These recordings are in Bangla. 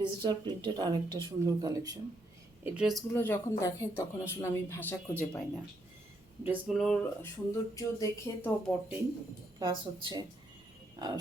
ডিজিটাল প্রিন্টেড আরেকটা সুন্দর কালেকশন এই ড্রেসগুলো যখন দেখেন তখন আসলে আমি ভাষা খুঁজে পাই না। ড্রেসগুলোর সৌন্দর্য দেখে তো বটেই। প্লাস হচ্ছে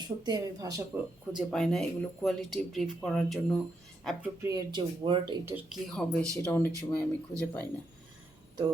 সত্যি আমি ভাষা খুঁজে পাই না। এগুলো কোয়ালিটি ব্রিফ করার জন্য অ্যাপ্রোপ্রিয়েট যে ওয়ার্ড এটার কী হবে, সেটা অনেক সময় আমি খুঁজে পাই না। তো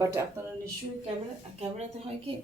বাট আপনারা নিশ্চয়ই ক্যামেরা, ক্যামেরাতে হয় কি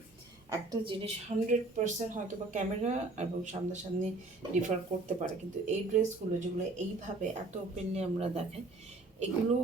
একটা জিনিস হান্ড্রেড পার্সেন্ট হয়তো বা ক্যামেরা এবং সামনাসামনি ডিফার করতে পারে। কিন্তু এই ড্রেসগুলো যেগুলো এইভাবে এত ওপেনলি আমরা দেখাই, এগুলো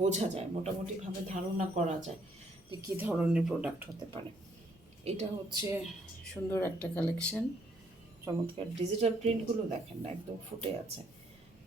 বোঝা যায়, মোটামুটিভাবে ধারণা করা যায় যে কী ধরনের প্রোডাক্ট হতে পারে। এটা হচ্ছে সুন্দর একটা কালেকশন চমৎকার ডিজিটাল প্রিন্টগুলো দেখেন না, একদম ফুটে আছে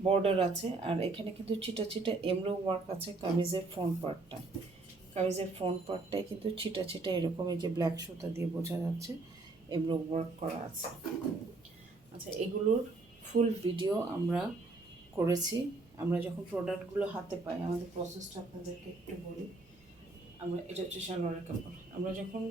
বর্ডার আছে, আর এখানে কিন্তু চিটা চিটা এমরো ওয়ার্ক আছে, কামিজের ফ্রন্ট পার্টটা কামিজের ফ্রন্ট পার্টটাই কিন্তু ছিটা ছিটা এরকম এই যে ব্ল্যাক সুতা দিয়ে বোঝা যাচ্ছে এমরো ওয়ার্ক করা আছে। আচ্ছা এগুলোর ফুল ভিডিও আমরা করেছি। আমরা যখন প্রোডাক্টগুলো হাতে পাই, আমাদের প্রসেসটা আপনাদেরকে একটু বলি। আমরা, এটা হচ্ছে সালোয়ারের কাপড়। আমরা যখন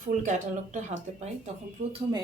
ফুল ক্যাটালগটা হাতে পাই, তখন প্রথমে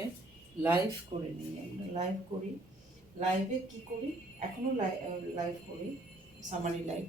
লাইভ করে নিই আমরা। লাইভ করি। লাইভে কি করি? এখনও লাইভ করি সামারি লাইভ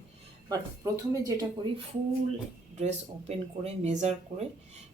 বাট প্রথমে যেটা করি ফুল ড্রেস ওপেন করে মেজার করে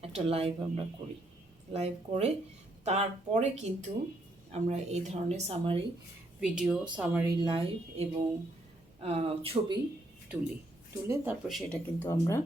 একটা লাইভ আমরা করি। লাইভ করে তারপরে কিন্তু আমরা এই ধরনের সামারি ভিডিও সামারি লাইভ এবং ছবি তুলি। তুলে তারপর সেটা কিন্তু আমরা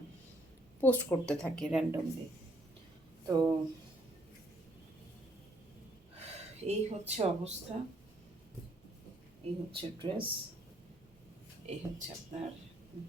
পোস্ট করতে থাকি র্যান্ডমলি তো এই হচ্ছে অবস্থা। এই হচ্ছে ড্রেস এই হচ্ছে আপনার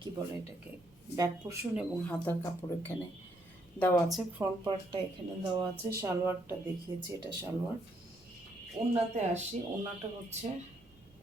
কি বলে এটাকে? ব্যাক পোর্শন এবং হাতার কাপড় এখানে দেওয়া আছে। ফ্রন্ট পার্টটা এখানে দেওয়া আছে। সালোয়ারটা দেখিয়েছি, এটা সালোয়ার। ওড়নাতে আসি। ওড়নাটা হচ্ছে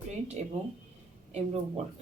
প্রিন্ট এবং এমব্রো ওয়ার্ক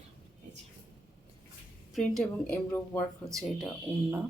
প্রিন্ট এবং এমব্রো ওয়ার্ক হচ্ছে এটা ওড়না।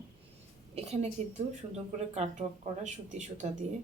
এখানে কিন্তু সুন্দর করে কাট ওয়ার্ক করা, সুতি সুতা দিয়ে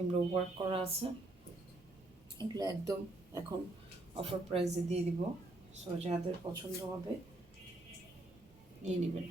এমব্রো ওয়ার্ক করা আছে। এগুলো একদম এখন অফার প্রাইসে দিয়ে দিব। সো যাদের পছন্দ হবে নিয়ে নেবেন।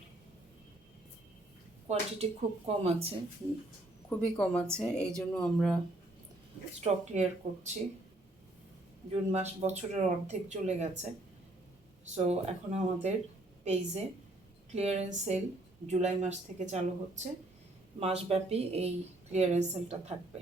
কোয়ান্টিটি খুব কম আছে, খুবই কম আছে, এই জন্য আমরা স্টক ক্লিয়ার করছি। জুন মাস বছরের অর্ধেক চলে গেছে। সো এখন আমাদের পেজে ক্লিয়ারেন্স সেল জুলাই মাস থেকে চালু হচ্ছে। মাসব্যাপী এই ক্লিয়ারেন্স সেলটা থাকবে।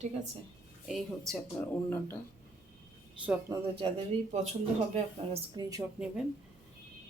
ঠিক আছে? এই হচ্ছে আপনার ওড়নাটা। সো আপনাদের যাদেরই পছন্দ হবে, আপনারা স্ক্রিনশট নেবেন।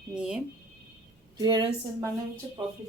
নিয়ে ক্লিয়ারেন্স সেল মানে হচ্ছে প্রফিট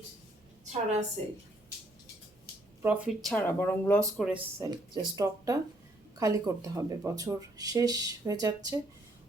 ছাড়া সেল প্রফিট ছাড়া, বরং লস করে সেল যে স্টকটা খালি করতে হবে। বছর শেষ হয়ে যাচ্ছে,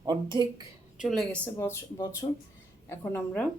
অর্ধেক চলে গেছে বছ- বছর। এখন আমরা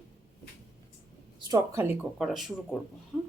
স্টক খালি করা শুরু করব হ্যাঁ?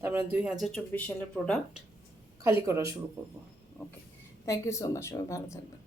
তারপরে দুই হাজার চব্বিশ সালের প্রোডাক্ট খালি করা শুরু করব। Okay thank you so much সবাই ভালো থাকবেন।